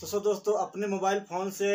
तो सो दोस्तों, अपने मोबाइल फ़ोन से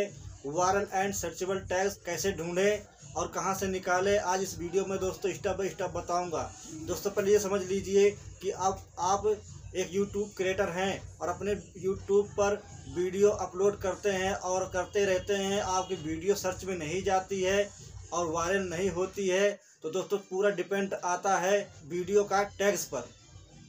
वायरल एंड सर्चेबल टैग्स कैसे ढूंढें और कहाँ से निकालें, आज इस वीडियो में दोस्तों स्टेप बाई स्टेप बताऊँगा। दोस्तों, पहले ये समझ लीजिए कि आप आप एक यूट्यूब क्रिएटर हैं और अपने यूट्यूब पर वीडियो अपलोड करते हैं और करते रहते हैं, आपकी वीडियो सर्च में नहीं जाती है और वायरल नहीं होती है तो दोस्तों पूरा डिपेंड आता है वीडियो का टैग्स पर।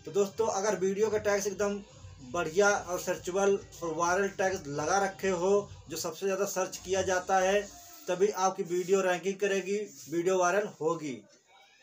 तो दोस्तों, अगर वीडियो का टैग्स एकदम बढ़िया और सर्चेबल और वायरल टैग लगा रखे हो, जो सबसे ज़्यादा सर्च किया जाता है, तभी आपकी वीडियो रैंकिंग करेगी वीडियो वायरल होगी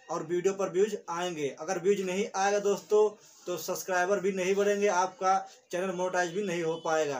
और वीडियो पर व्यूज़ आएँगे। अगर व्यूज़ नहीं आएगा दोस्तों तो सब्सक्राइबर भी नहीं बढ़ेंगे, आपका चैनल मोटाइज भी नहीं हो पाएगा।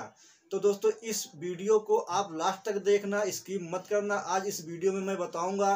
तो दोस्तों, इस वीडियो को आप लास्ट तक देखना स्कीप मत करना। आज इस वीडियो में मैं बताऊँगा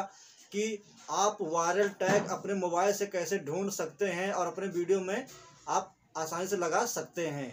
कि आप वायरल टैग अपने मोबाइल से कैसे ढूंढ सकते हैं और अपने वीडियो में आप आसानी से लगा सकते हैं।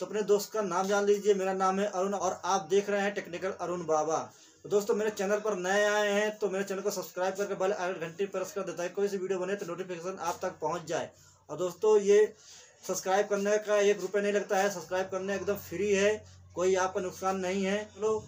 तो अपने दोस्त का नाम जान लीजिए, मेरा नाम है अरुण और आप देख रहे हैं टेक्निकल अरुण बाबा। तो दोस्तों, मेरे चैनल पर नए आए हैं तो मेरे चैनल को सब्सक्राइब करके बेल घंटी प्रेस कर देता है, कोई सी वीडियो बने तो नोटिफिकेशन आप तक पहुँच जाए। और दोस्तों, ये सब्सक्राइब करने का एक रुपये नहीं लगता है, सब्सक्राइब करने एकदम फ्री है, कोई आपका नुकसान नहीं है। चलो,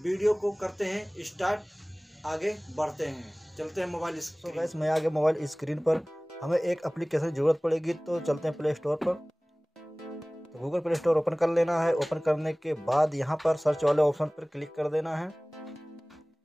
वीडियो को करते हैं स्टार्ट आगे बढ़ते हैं। चलते हैं मोबाइल तो मैं आगे मोबाइल स्क्रीन पर हमें एक एप्लीकेशन की ज़रूरत पड़ेगी तो चलते हैं प्ले स्टोर पर। तो गूगल प्ले स्टोर ओपन कर लेना है। ओपन करने के बाद यहाँ पर सर्च वाले ऑप्शन पर क्लिक कर देना है।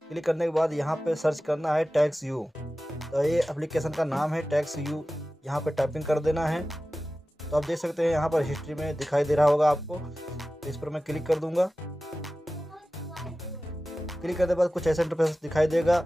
क्लिक करने के बाद यहाँ पे सर्च करना है टैक्स यू तो ये एप्लीकेशन का नाम है टैक्स यू यहाँ पे टाइपिंग कर देना है। तो आप देख सकते हैं यहाँ पर हिस्ट्री में दिखाई दे रहा होगा आपको। इस पर मैं क्लिक कर दूँगा। क्लिक करने के बाद कुछ ऐसा इंटरफेस दिखाई देगा।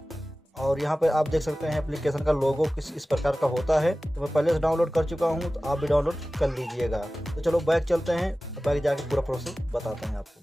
और यहाँ पर आप देख सकते हैं एप्लीकेशन का लोगो किस, इस प्रकार का होता है। तो मैं पहले से डाउनलोड कर चुका हूँ तो आप भी डाउनलोड कर लीजिएगा। तो चलो बैग चलते हैं बैग जाके पूरा प्रोसेस बताते हैं आपको।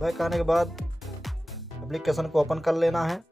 बैक आने के बाद एप्लीकेशन को ओपन कर लेना है।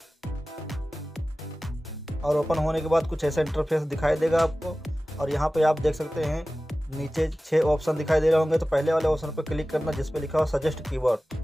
और ओपन होने के बाद कुछ ऐसा इंटरफेस दिखाई देगा आपको। और यहाँ पे आप देख सकते हैं, नीचे छः ऑप्शन दिखाई दे रहे होंगे तो पहले वाले ऑप्शन पर क्लिक करना, जिस पे लिखा हो सजेस्ट कीवर्ड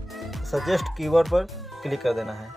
सजेस्ट कीवर्ड पर क्लिक कर देना है।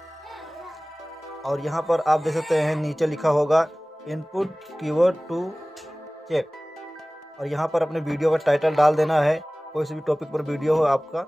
और यहाँ पर आप देख सकते हैं, नीचे लिखा होगा इनपुट कीवर्ड टू चेक और यहाँ पर अपने वीडियो का टाइटल डाल देना है, कोई से भी टॉपिक पर वीडियो हो आपका,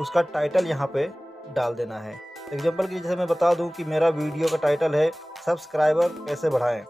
उसका टाइटल यहाँ पे डाल देना है। एग्जांपल की जैसे मैं बता दूँ कि मेरा वीडियो का टाइटल है सब्सक्राइबर कैसे बढ़ाएँ?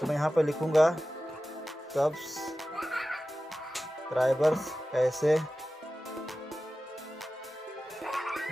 तो मैं यहाँ पर लिखूँगा सब्सक्राइबर्स कैसे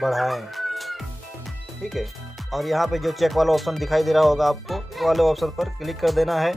बढ़ाएँ। ठीक है? और यहाँ पे जो चेक वाला ऑप्शन दिखाई दे रहा होगा आपको वाले ऑप्शन पर क्लिक कर देना है।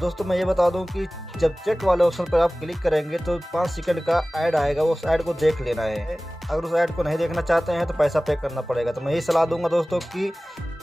दोस्तों, मैं ये बता दूँ कि जब चेक वाले ऑप्शन पर आप क्लिक करेंगे तो पाँच सेकंड का ऐड आएगा उस ऐड को देख लेना है। अगर उस ऐड को नहीं देखना चाहते हैं तो पैसा पे करना पड़ेगा। तो मैं यही सलाह दूँगा दोस्तों कि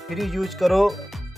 फ्री यूज़ करो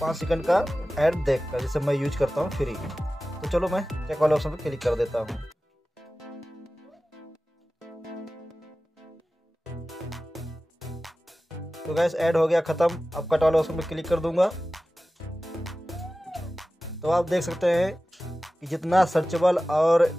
पाँच सेकंड का ऐड देख कर जैसे मैं यूज़ करता हूँ फ्री तो चलो मैं चेक वाले ऑप्शन पर क्लिक कर देता हूँ। तो गैस ऐड हो गया, ख़त्म। अब कट वाले ऑप्शन पर क्लिक कर दूँगा। तो आप देख सकते हैं कि जितना सर्चेबल और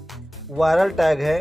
वायरल टैग है,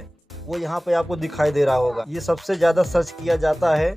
वो यहाँ पे आपको दिखाई दे रहा होगा। ये सबसे ज़्यादा सर्च किया जाता है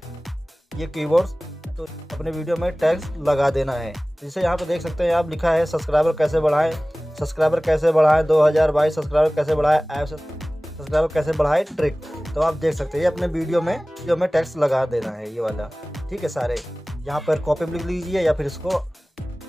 ये कीवर्ड्स तो अपने वीडियो में टैग्स लगा देना है। जिसे यहाँ पे देख सकते हैं, आप लिखा है सब्सक्राइबर कैसे बढ़ाएँ? सब्सक्राइबर कैसे बढ़ाएँ? 2022 सब्सक्राइबर कैसे बढ़ाएँ? ऐप सब्सक्राइबर कैसे बढ़ाएँ? ट्रिक तो आप देख सकते हैं, ये अपने वीडियो में वीडियो में टैक्स लगा देना है, ये वाला। ठीक है सारे? यहाँ पर कॉपी में लिख लीजिए या फिर इसको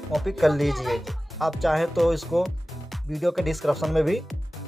कॉपी कर लीजिए। आप चाहें तो इसको वीडियो के डिस्क्रिप्शन में भी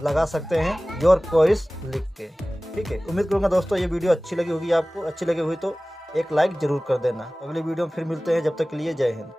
लगा सकते हैं योर कोइस लिख के। ठीक है? उम्मीद करूँगा दोस्तों ये वीडियो अच्छी लगी होगी आपको। अच्छी लगी हुई तो एक लाइक ज़रूर कर देना। अगली वीडियो में फिर मिलते हैं। जब तक के लिए जय हिंद।